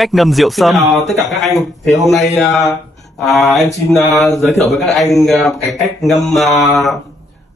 Cách ngâm rượu Xin sâm chào tất cả các anh. Thì hôm nay à, à, em xin à, giới thiệu với các anh à, cái cách ngâm à,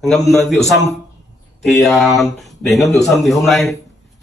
ngâm rượu sâm. Thì à, để ngâm rượu sâm thì hôm nay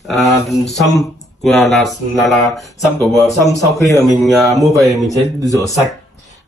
à, sâm là là là, là sâm của sâm sau khi mà mình à, mua về mình sẽ rửa sạch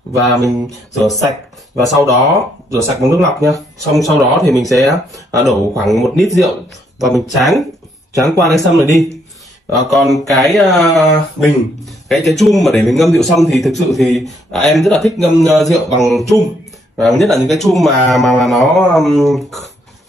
và mình rửa sạch và sau đó rửa sạch bằng nước lọc nha. Xong sau đó thì mình sẽ đổ khoảng một lít rượu và mình tráng tráng qua cái sâm này đi à, còn cái ờ, à, bình cái cái chum mà để mình ngâm rượu xong thì thực sự thì à, em rất là thích ngâm uh, rượu bằng chum. À, nhất là những cái chum mà mà, mà nó um,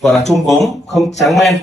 gọi là chum gốm không trắng men.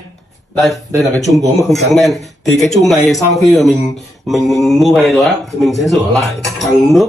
Đây đây là cái chum gốm mà không trắng men. Thì cái chum này sau khi mà mình mình, mình mua về rồi á thì mình sẽ rửa lại bằng nước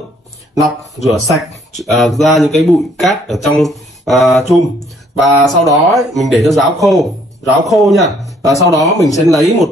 lọc rửa sạch à, ra những cái bụi cát ở trong à, chum. Và sau đó ấy, mình để cho ráo khô ráo khô nha. Và sau đó mình sẽ lấy một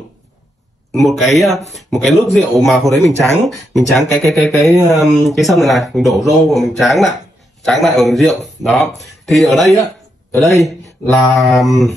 một cái à, một cái nước rượu mà hồi đấy mình tráng mình tráng cái cái cái cái um, cái sâm này này, mình đổ rô và mình tráng lại tráng lại bằng rượu. Đó. Thì ở đây á, ở đây là um,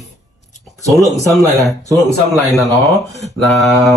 số lượng sâm này này, số lượng sâm này là nó là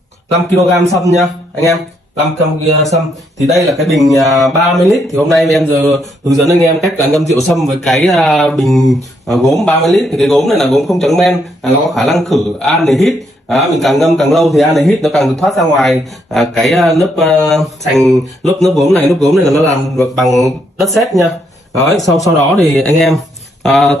5 kg sâm nha, anh em. 5 kg sâm thì đây là cái bình à, 30 lít. Thì hôm nay em giờ hướng dẫn anh em cách là ngâm rượu sâm với cái à, bình gốm 30 lít. Thì cái gốm này là gốm không trắng men, là nó có khả năng khử an này hít đó, mình càng ngâm càng lâu thì anhydride này hít nó càng thoát ra ngoài. À, cái à, lớp à, thành lớp lớp gốm này lớp gốm này là nó làm được bằng đất sét nha. Đó sau sau đó thì anh em uh,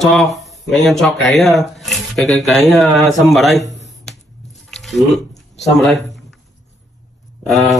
cho anh em cho cái à, cái cái cái, xâm sâm vào đây. Ừ, sâm vào đây. À,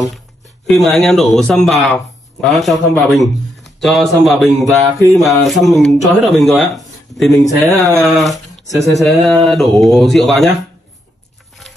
khi mà anh em đổ sâm vào đó, cho sâm vào bình cho sâm vào bình và khi mà sâm mình cho hết vào bình rồi á thì mình sẽ sẽ sẽ, sẽ đổ rượu vào nhá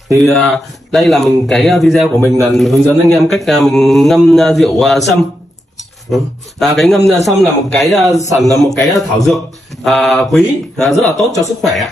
thì à, đây là mình cái à, video của mình là hướng dẫn anh em cách à, mình ngâm rượu sâm à, cái ngâm sâm là một cái sản là một cái thảo dược à, quý à, rất là tốt cho sức khỏe.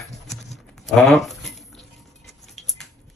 Đó.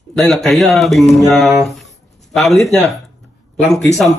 đây là cái bình à, 30 lít nha 5 kg sâm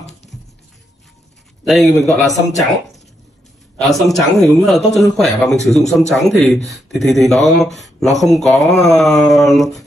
đây mình gọi là sâm trắng à, sâm trắng thì cũng rất là tốt cho sức khỏe và mình sử dụng sâm trắng thì thì thì, thì nó nó không có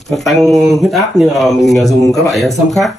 uh, tăng huyết áp như là mình dùng các loại sâm khác.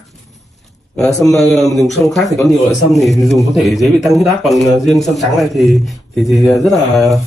À, sâm à, mình dùng sâm khác thì có nhiều loại sâm thì dùng có thể dễ bị tăng huyết áp còn à, riêng sâm trắng này thì thì thì rất là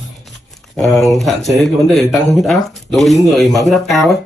uh, hạn chế cái vấn đề tăng huyết áp đối với những người mà huyết áp cao ấy.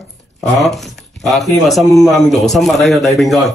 Đó. Và khi mà sâm mình đổ sâm vào đây là đầy bình rồi.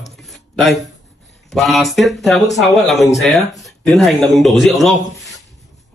Đây. Và tiếp theo bước sau ấy là mình sẽ tiến hành là mình đổ rượu vô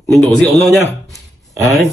mình đổ rượu vô nhá đấy.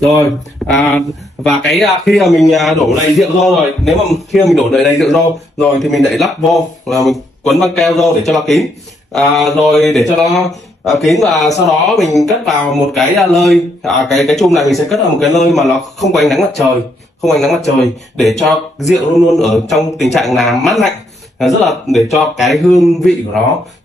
Rồi à, và cái à, khi mà mình à, đổ đầy rượu vô rồi nếu mà khi mà mình đổ đầy đầy rượu vô rồi thì mình đẩy lắp vô là mình quấn băng keo vô để cho nó kín. À, rồi để cho nó à, kín và sau đó mình cất vào một cái à, lơi. À, cái cái chung này mình sẽ cất vào một cái lơi mà nó không có ánh nắng mặt trời không ánh nắng mặt trời để cho rượu luôn luôn ở trong tình trạng là mát lạnh rất là để cho cái hương vị của nó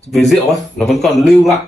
về rượu ấy, nó vẫn còn lưu lại.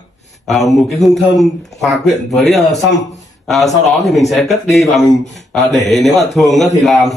À, một cái hương thơm hòa quyện với ờ, uh, sâm à, sau đó thì mình sẽ cất đi và mình à, để nếu mà thường thì là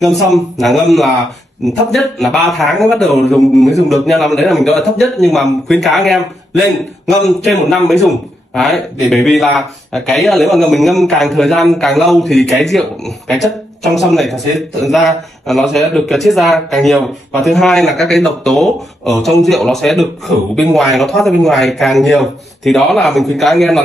ngâm sâm là ngâm là thấp nhất là 3 tháng mới bắt đầu dùng mới dùng được nha. Làm đấy là mình nói là thấp nhất nhưng mà khuyến cáo anh em lên ngâm trên một năm mới dùng. Đấy thì bởi vì là cái ờ, nếu mà mình ngâm càng thời gian càng lâu thì cái rượu cái chất trong sâm này nó sẽ tự ra nó sẽ được chiết ra càng nhiều. Và thứ hai là các cái độc tố ở trong rượu nó sẽ được khử bên ngoài nó thoát ra bên ngoài càng nhiều. Thì đó là mình khuyến cáo anh em là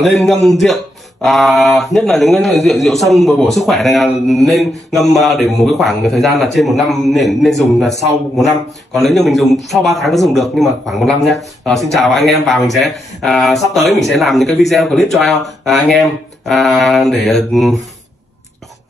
nên ngâm rượu. À, nhất là những cái rượu rượu sâm bồi bổ sức khỏe này là nên ngâm à, để một cái khoảng thời gian là trên một năm nên, nên dùng là sau một năm. Còn nếu như mình dùng sau 3 tháng vẫn dùng được nhưng mà khoảng một năm nhé à, xin chào anh em và mình sẽ à, sắp tới mình sẽ làm những cái video clip cho à, anh em à, để ừ,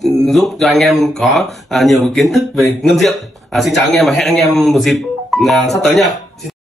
giúp cho anh em có à, nhiều kiến thức về ngâm rượu. À, xin chào anh em và hẹn anh em một dịp à, sắp tới nha.